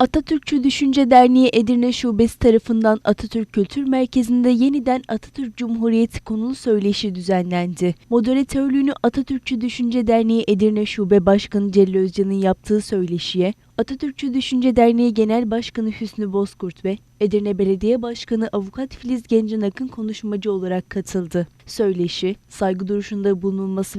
Atatürkçü Düşünce Derneği Edirne Şubesi tarafından Atatürk Kültür Merkezi'nde yeniden Atatürk Cumhuriyeti konulu söyleşi düzenlendi. Moderatörlüğünü Atatürkçü Düşünce Derneği Edirne Şube Başkanı Celil Özcan'ın yaptığı söyleşiye Atatürkçü Düşünce Derneği Genel Başkanı Hüsnü Bozkurt ve Edirne Belediye Başkanı Avukat Filiz Gencen Akın konuşmacı olarak katıldı. Söyleşi, saygı duruşunda bulunulması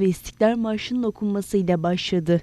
ve İstiklal Marşı'nın okunmasıyla başladı.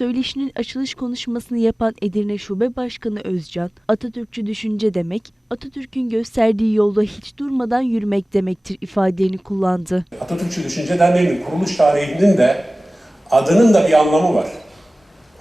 Söyleşinin açılış konuşmasını yapan Edirne Şube Başkanı Özcan, Atatürkçü düşünce demek, Atatürk'ün gösterdiği yolda hiç durmadan yürümek demektir ifadelerini kullandı. Atatürkçü Düşünce Derneği'nin kuruluş tarihinin de adının da bir anlamı var.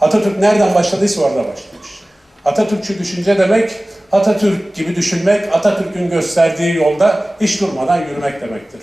Atatürk nereden başladıysa orada başlamış. Atatürkçü düşünce demek Atatürk gibi düşünmek, Atatürk'ün gösterdiği yolda hiç durmadan yürümek demektir.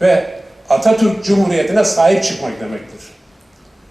Ve Atatürk Cumhuriyeti'ne sahip çıkmak demektir.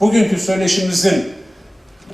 Bugünkü söyleşimizin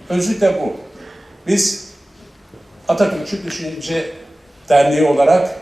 özü de bu. Biz Atatürkçü Düşünce Derneği olarak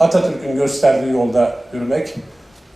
Atatürk'ün gösterdiği yolda yürümek,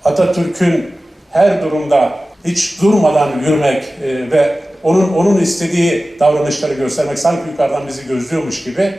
Atatürk'ün her durumda hiç durmadan yürümek e, ve onun onun istediği davranışları göstermek, sanki yukarıdan bizi gözlüyormuş gibi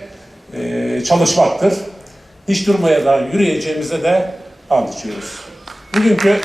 e, çalışmaktır. Hiç durmadan yürüyeceğimize de and. Bugünkü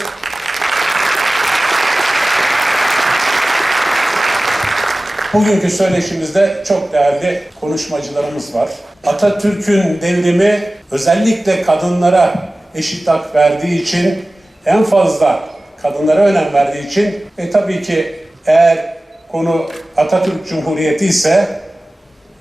Bugünkü söyleşimizde çok değerli konuşmacılarımız var. Atatürk'ün devrimi özellikle kadınlara eşit hak verdiği için en fazla kadınlara önem verdiği için e tabii ki eğer konu Atatürk Cumhuriyeti ise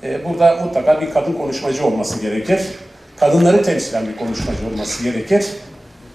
e, burada mutlaka bir kadın konuşmacı olması gerekir. Kadınları temsilen bir konuşmacı olması gerekir.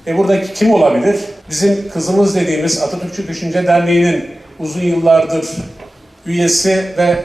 E buradaki kim olabilir? Bizim kızımız dediğimiz Atatürkçü Düşünce Derneği'nin uzun yıllardır üyesi ve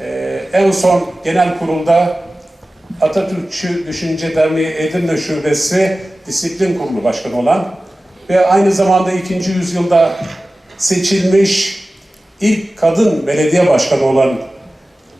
e, en son genel kurulda Atatürkçü Düşünce Derneği Edirne Şubesi Disiplin Kurulu Başkanı olan ve aynı zamanda ikinci yüzyılda seçilmiş ilk kadın belediye başkanı olan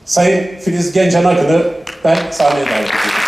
Sayın Filiz Gencan Akın'ı ben sahneye davet ediyorum.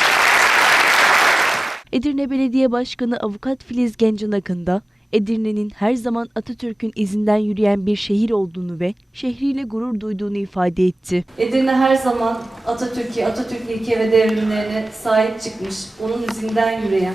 Edirne Belediye Başkanı Avukat Filiz Gencen Akın da Edirne'nin her zaman Atatürk'ün izinden yürüyen bir şehir olduğunu ve şehriyle gurur duyduğunu ifade etti. Edirne her zaman Atatürk'e, Atatürk ilke ve devrimlerine sahip çıkmış, onun izinden yürüyen,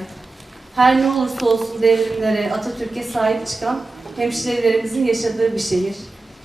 her ne olursa olsun devrimlere, Atatürk'e sahip çıkan hemşirelerimizin yaşadığı bir şehir.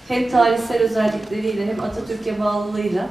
Hem tarihsel özellikleriyle hem Atatürk'e bağlılığıyla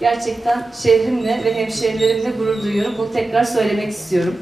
gerçekten şehrimle ve hemşerilerimle gurur duyuyorum. Bunu tekrar söylemek istiyorum.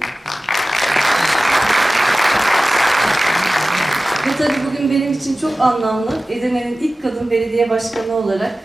Ve tabii bugün benim için çok anlamlı. Edirne'nin ilk kadın belediye başkanı olarak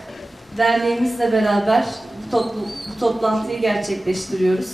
derneğimizle beraber bu, toplu, bu toplantıyı gerçekleştiriyoruz.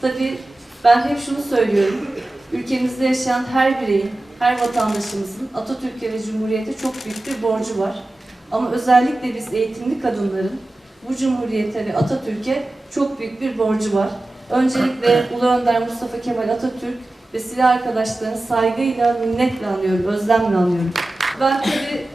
Tabii ben hep şunu söylüyorum. Ülkemizde yaşayan her bireyin, her vatandaşımızın Atatürk'e ve Cumhuriyet'e çok büyük bir borcu var. Ama özellikle biz eğitimli kadınların bu Cumhuriyet'e ve Atatürk'e çok büyük bir borcu var. Öncelikle Ulu Önder Mustafa Kemal Atatürk ve silah arkadaşlarını saygıyla, minnetle anıyorum, özlemle anıyorum. Ben tabii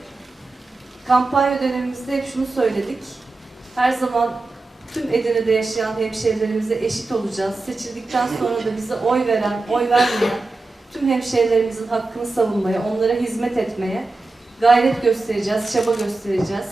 kampanya dönemimizde hep şunu söyledik. Her zaman tüm Edirne'de yaşayan hemşehrilerimize eşit olacağız. Seçildikten sonra da bize oy veren, oy vermeyen tüm hemşehrilerimizin hakkını savunmaya, onlara hizmet etmeye gayret göstereceğiz, çaba göstereceğiz.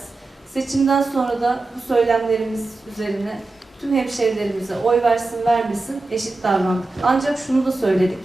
Seçimden sonra da bu söylemlerimiz üzerine tüm hemşehrilerimize oy versin vermesin eşit davrandık. Ancak şunu da söyledik.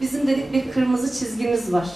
Bizim dedik bir kırmızı çizgimiz var.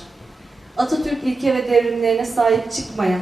Atatürk ilke ve devrimlerine sahip çıkmayan,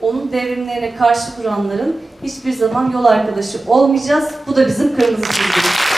onun devrimlerine karşı duranların hiçbir zaman yol arkadaşı olmayacağız. Bu da bizim kırmızı çizgimiz.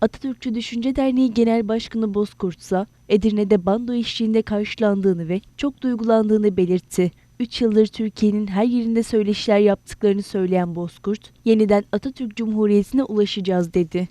Atatürkçü Düşünce Derneği Genel Başkanı Bozkurt ise Edirne'de bando eşliğinde karşılandığını ve çok duygulandığını belirtti. 3 yıldır Türkiye'nin her yerinde söyleşiler yaptıklarını söyleyen Bozkurt, yeniden Atatürk Cumhuriyeti'ne ulaşacağız dedi.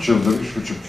3 yıldır, 3,5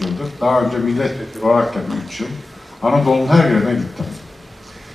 yıldır, daha önce milletvekili olarak da 3 yıl, Anadolu'nun her yerine gittim.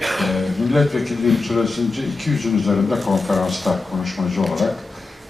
Ee, milletvekilliğim süresince 200'ün üzerinde konferansta konuşmacı olarak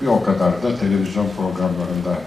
bir o kadar da televizyon programlarında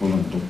bulundum.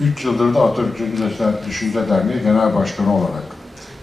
3 yıldır da Atatürk Düşünce Derneği Genel Başkanı olarak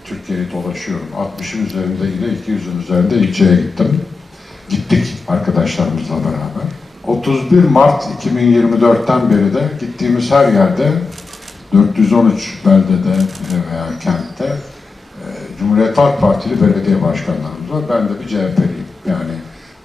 Türkiye'yi dolaşıyorum. 60'ın üzerinde ile 200'ün üzerinde ilçeye gittim. Gittik arkadaşlarımızla beraber. 31 Mart 2024'ten beri de gittiğimiz her yerde 413 beldede veya kentte e, Cumhuriyet Halk Partili belediye başkanlarımız var. Ben de bir CHP'liyim. Yani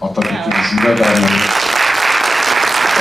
Atatürk'ü Düşünce Derneği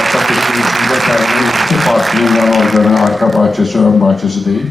Atatürk'ü Düşünce Derneği iki partinin yan organı, arka bahçesi, ön bahçesi değil.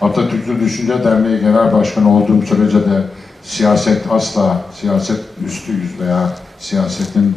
Atatürk'ü Düşünce Derneği Genel Başkanı olduğum sürece de siyaset asla, siyaset üstüyüz veya siyasetin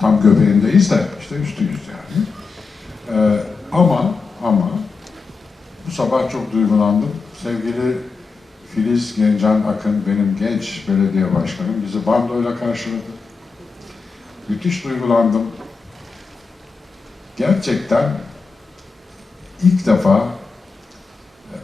tam göbeğindeyiz de işte üstüyüz yani. Ee, ama ama bu sabah çok duygulandım. Sevgili Filiz Gencan Akın benim genç belediye başkanım bizi bandoyla karşıladı. Müthiş duygulandım. Gerçekten ilk defa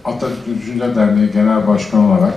Atatürk Düşünce Derneği Genel Başkanı olarak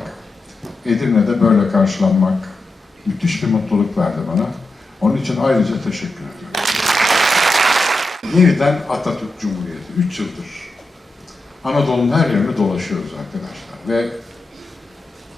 Edirne'de böyle karşılanmak müthiş bir mutluluk verdi bana. Onun için ayrıca teşekkür ediyorum. Yeniden Atatürk Cumhuriyeti. Üç yıldır Anadolu'nun her yerini dolaşıyoruz arkadaşlar. Ve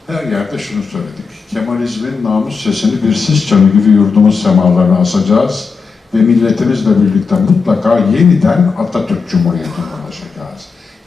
her yerde şunu söyledik. Kemalizmin namus sesini bir sis çanı gibi yurdumuz semalarına asacağız. Ve milletimizle birlikte mutlaka yeniden Atatürk Cumhuriyeti'ne ulaşacağız.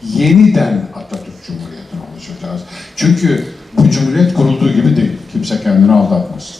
Yeniden Atatürk Cumhuriyeti'ne ulaşacağız. Çünkü bu cumhuriyet kurulduğu gibi değil. Kimse kendini aldatmasın.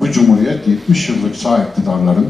Bu cumhuriyet 70 yıllık sağ iktidarların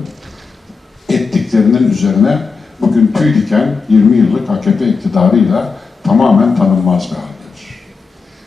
ettiklerinin üzerine bugün tüy diken 20 yıllık AKP iktidarıyla tamamen tanınmaz bir haldedir.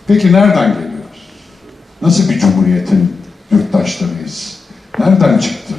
Peki nereden geliyoruz? Nasıl bir cumhuriyetin yurttaşlarıyız? Nereden çıktı?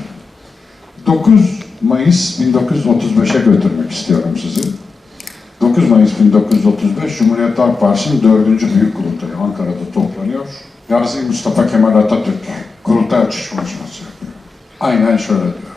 9 Mayıs 1935'e götürmek istiyorum sizi. 9 Mayıs 1935 Cumhuriyet Halk Partisi'nin dördüncü büyük kurultayı Ankara'da toplanıyor. Gazi Mustafa Kemal Atatürk kurultay açış konuşması. Aynen şöyle diyor.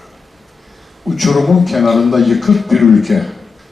Uçurumun kenarında yıkık bir ülke,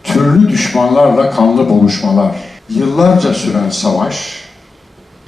türlü düşmanlarla kanlı boğuşmalar, yıllarca süren savaş,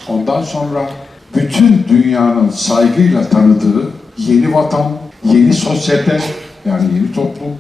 ondan sonra bütün dünyanın saygıyla tanıdığı yeni vatan, yeni sosyete, yani yeni toplum,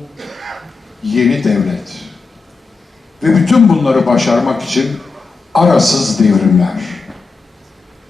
yeni devlet. Ve bütün bunları başarmak için arasız devrimler.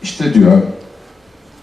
İşte diyor,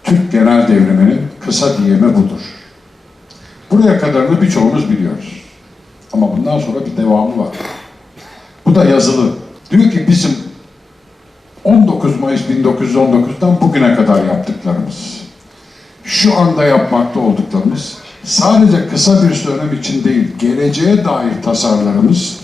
Türk genel devriminin kısa diyemi budur. Buraya kadarını birçoğumuz biliyoruz. Ama bundan sonra bir devamı var. Bu da yazılı. Diyor ki bizim 19 Mayıs 1919'dan bugüne kadar yaptıklarımız, şu anda yapmakta olduklarımız sadece kısa bir dönem için değil, geleceğe dair tasarlarımız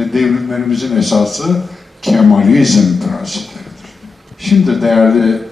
ve devrimlerimizin esası Kemalizm prensipleridir. Şimdi değerli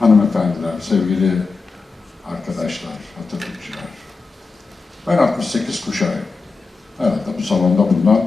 hanımefendiler, sevgili arkadaşlar, Atatürkçüler, ben 68 kuşağıyım. Herhalde bu salonda bundan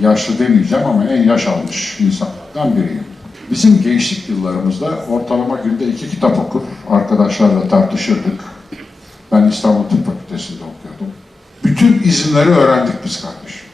yaşlı demeyeceğim ama en yaş almış insanlardan biriyim. Bizim gençlik yıllarımızda ortalama günde iki kitap okur, arkadaşlarla tartışırdık. Ben İstanbul Tıp Fakültesi'nde okuyordum. Bütün isimleri öğrendik biz kardeşim.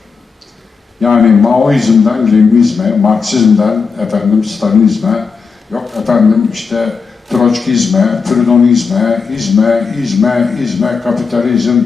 Yani Maoizm'den Leninizme, Marksizm'den efendim Stalinizme, yok efendim işte Troçkizme, Fridonizme, İzme, İzme, İzme, Kapitalizm,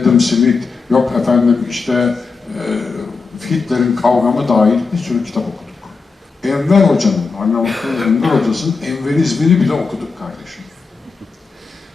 Adam Smith, yok efendim işte e, Hitler'in kavgamı dahil bir sürü kitap okuduk. Enver Hoca'nın, Arnavutlu'nun Enver Hoca'sının Enverizmini bile okuduk kardeşim.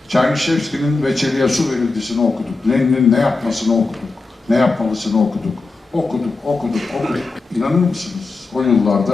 Çerniševski'nin Veçeli'ye su verildisini okuduk. Lenin'in ne yapmasını okuduk. Ne yapmalısını okuduk. Okuduk, okuduk, okuduk. İnanır mısınız? O yıllarda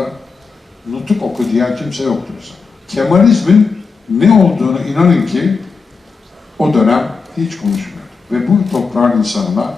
nutuk oku diyen kimse yoktu bize. Kemalizmin ne olduğunu inanın ki o dönem hiç konuşmuyordu. Ve bu toprağın insanına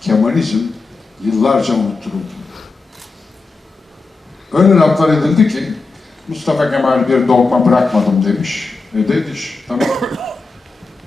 Kemalizm yıllarca unutturuldu. Öyle laflar edildi ki Mustafa Kemal bir dogma bırakmadım demiş. E demiş, tamam.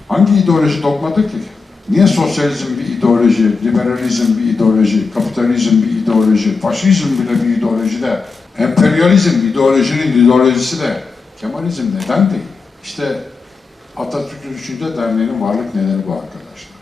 Hangi ideoloji dogmadı ki? Niye sosyalizm bir ideoloji, liberalizm bir ideoloji, kapitalizm bir ideoloji, faşizm bile bir ideoloji de, emperyalizm ideolojinin ideolojisi de Kemalizm neden değil? İşte Atatürk Düşünce Derneği'nin varlık nedeni bu arkadaşlar.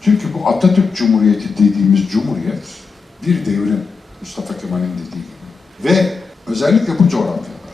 Çünkü bu Atatürk Cumhuriyeti dediğimiz cumhuriyet bir devrim Mustafa Kemal'in dediği gibi. Ve özellikle bu coğrafyada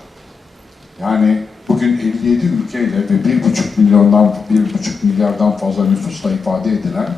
yani bugün 57 ülkeyle ve 1,5 milyondan 1,5 milyardan fazla nüfusla ifade edilen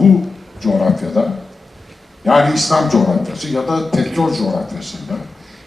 bu coğrafyada Yani İslam coğrafyası ya da petrol coğrafyasında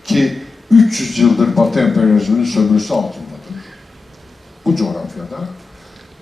ki 300 yıldır Batı emperyalizminin sömürüsü altındadır. Bu coğrafyada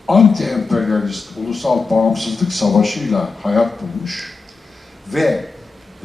anti-emperyalist ulusal bağımsızlık savaşıyla hayat bulmuş ve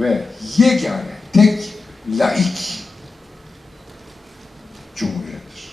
ve yegane tek laik cumhuriyettir.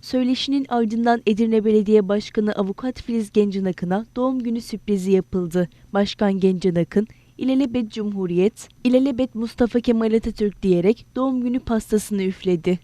Söyleşinin ardından Edirne Belediye Başkanı Avukat Filiz Gencin Akın'a doğum günü sürprizi yapıldı. Başkan Gencin Akın, İlelebet Cumhuriyet, İlelebet Mustafa Kemal Atatürk diyerek doğum günü pastasını üfledi.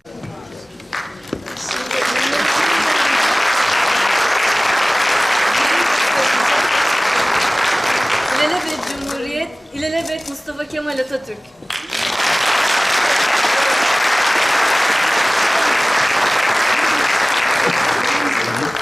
İlelebet Cumhuriyet, İlelebet Mustafa Kemal Atatürk.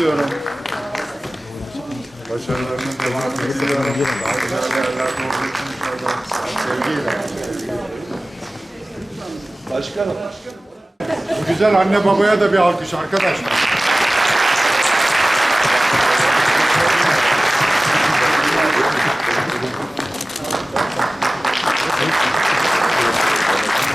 Kutluyorum. Başarılarının devamını diliyorum. Daha güzel yerlerde olduğu için inşallah. Sevgiyle. Başkanım. Bu güzel anne babaya da bir alkış arkadaşlar.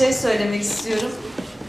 Şey söylemek istiyorum.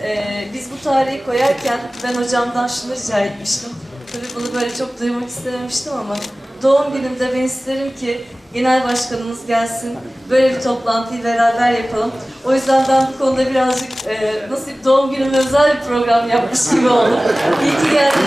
Ee, biz bu tarihi koyarken ben hocamdan şunu rica etmiştim. Tabii bunu böyle çok duymak istememiştim ama doğum günümde ben isterim ki genel başkanımız gelsin. Böyle bir toplantıyı beraber yapalım. O yüzden ben bu konuda birazcık e, nasıl doğum günüme özel bir program yapmış gibi oldum. İyi ki geldin.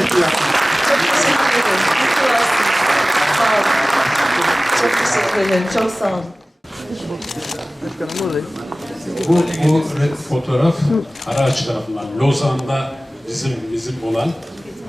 Çok teşekkür ederim. İyi ki. Sağ olun. Çok teşekkür ederim. Çok sağ olun. Bu, bu fotoğraf Karaağaç tarafından, Lozan'da bizim bizim olan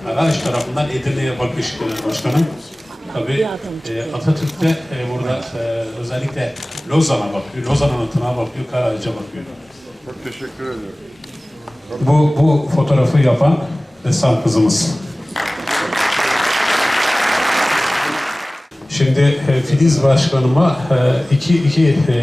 Karaağaç tarafından Edirne'ye bakış Genel Başkanım. Tabii e, Atatürk de e, burada e, özellikle Lozan'a bakıyor, Lozan anıtına bakıyor, Karaağaç'a bakıyor. Çok teşekkür ediyorum. Bu, bu fotoğrafı yapan ressam kızımız. Şimdi e, Filiz Başkanıma e, iki, iki e,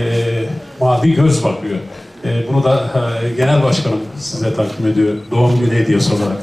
mavi göz bakıyor. E, bunu da e, Genel Başkanım size takdim ediyor doğum günü hediyesi olarak.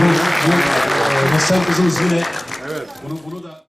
Bu, bu e, kızımız yine bunu, bunu da